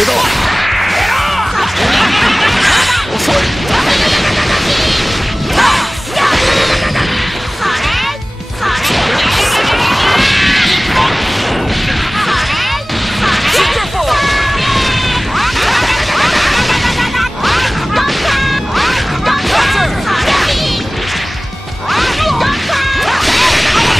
别到。